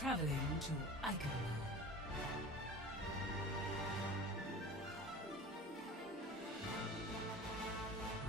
Traveling to Eichenwalde.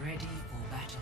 Ready for battle.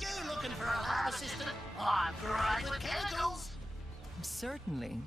You looking for a lab assistant? I'm great with chemicals. Certainly.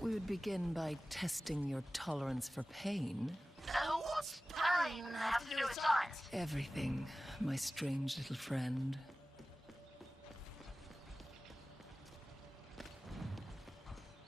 We would begin by testing your tolerance for pain. Uh, what's pain have to do with science? Everything, my strange little friend.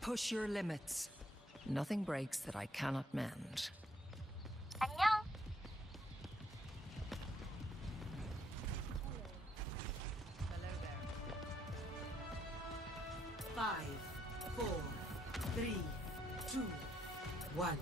Push your limits. Nothing breaks that I cannot mend. 안녕. Five, four, three, two, one.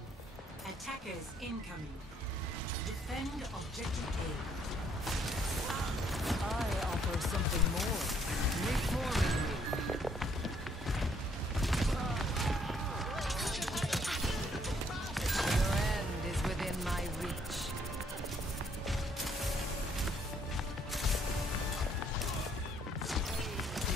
Attackers incoming. Defend objective A. I offer something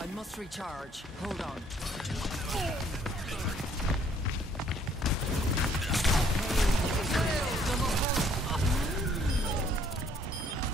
I must recharge. Hold on.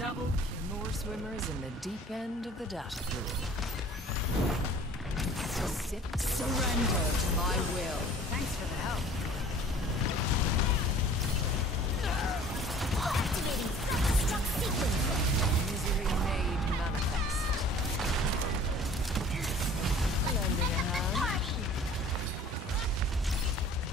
Double More swimmers in the deep end of the data pool. Surrender to my will. Thanks for the help.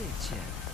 Did you?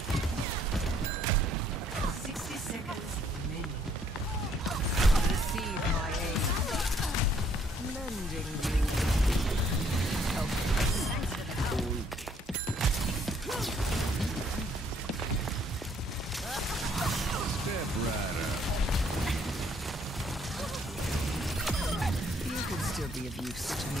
use to me.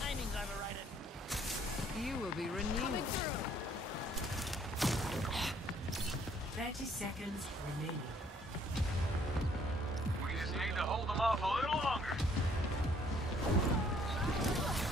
Timing's overrated. You will be renewed. 30 seconds remaining. We just need to hold them off a little longer.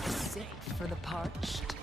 Sick for the parched.